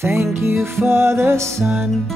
Thank you for the sun.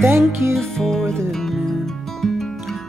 Thank you for the moon.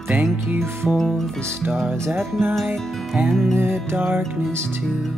Thank you for the stars at night and the darkness too.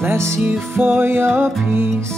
Bless you for your peace.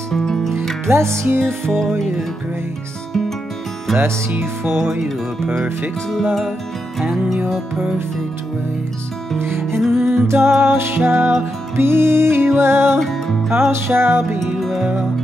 Bless you for your grace. Bless you for your perfect love and your perfect ways. And all shall be well, all shall be well.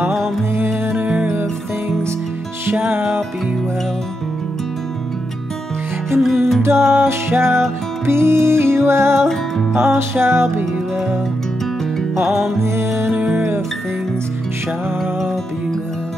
All manner of things shall be well. And all shall be well, all shall be well. All manner of things shall be well.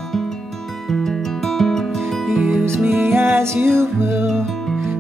Use me as you will,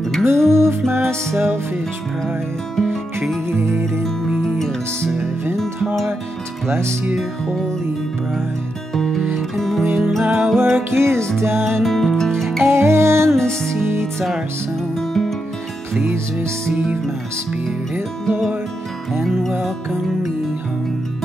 remove my selfish pride. Create in me a servant heart to bless your holy bride. My work is done and the seeds are sown, please receive my spirit, Lord, and welcome me home.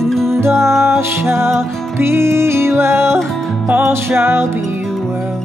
And all shall be well, all shall be well,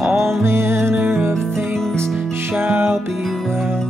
all manner of things shall be well.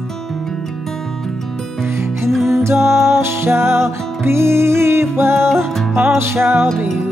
And all shall be well, all shall be well,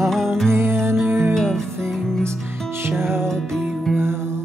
all manner of things shall be well.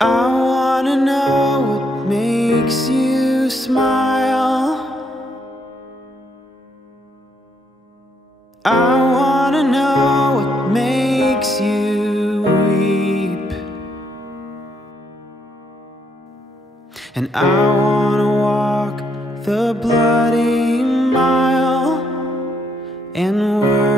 I wanna know what makes you smile. I wanna know what makes you weep. And I wanna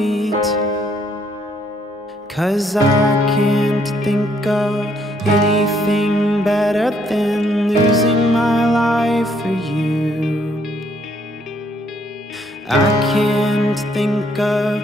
feet. Cause I can't think of anything better than losing my life for you. I can't think of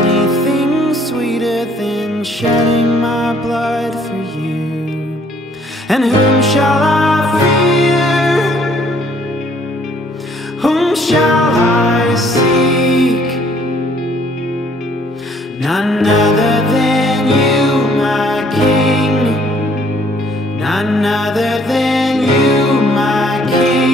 anything sweeter than shedding my blood for you. And whom shall I fear? Whom shall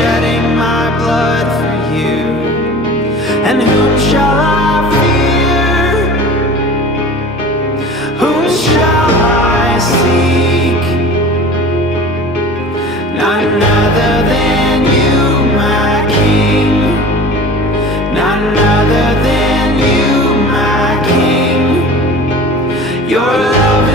shedding my blood for you. And whom shall I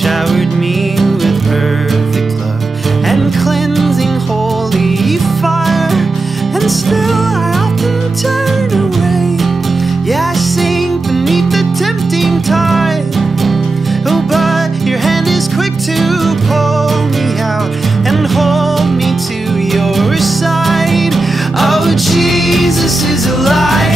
showered me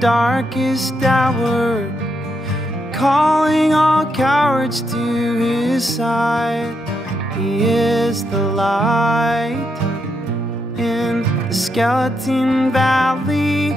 darkest hour Calling all cowards to his side. He is the light in the skeleton valley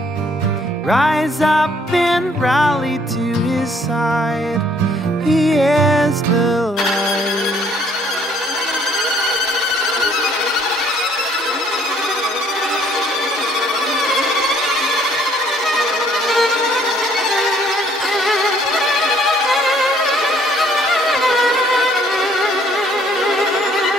Rise up and rally to his side. He is the light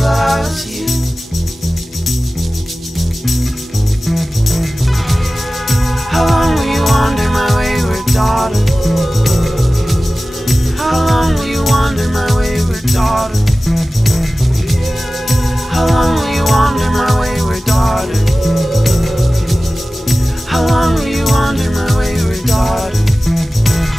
glass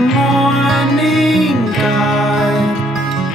morning God,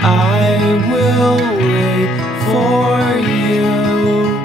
I will wait for you.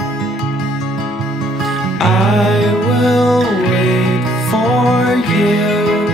I will wait for you,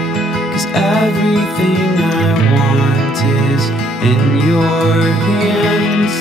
cause everything I want is in your hands.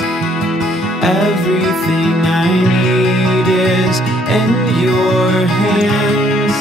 Everything I need is in your hands.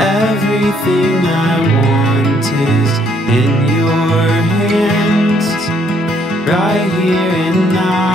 Everything I want is in your hands, right here and now.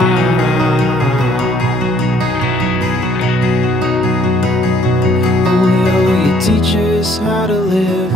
Will you teach us how to live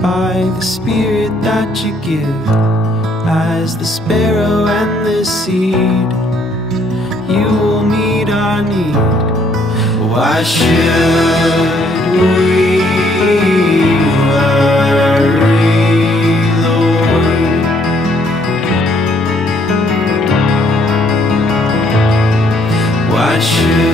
by the Spirit that you give, as the sparrow and the seed? You will meet our need. Why should we?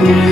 Amen.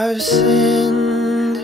I have sinned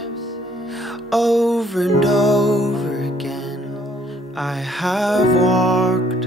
over and over again. I have walked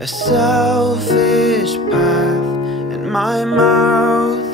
a selfish path, and my mouth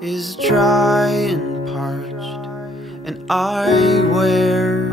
is dry and parched, and I wear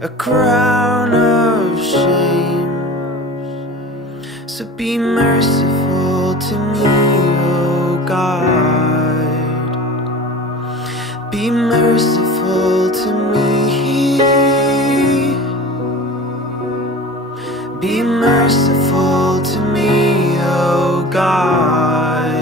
a crown of shame. So be merciful to me, oh God. Be merciful to me. Be merciful to me, oh God.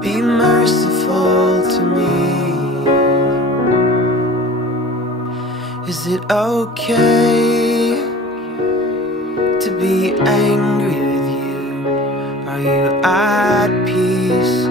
Be merciful to me. Is it okay? to be angry? Are you at peace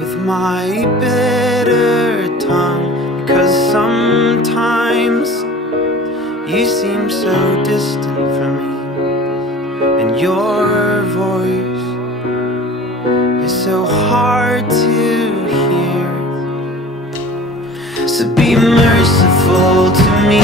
with my bitter tongue? Because sometimes you seem so distant from me, and your voice is so hard to hear. So be merciful to me,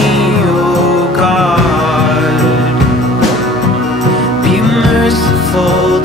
oh God. Be merciful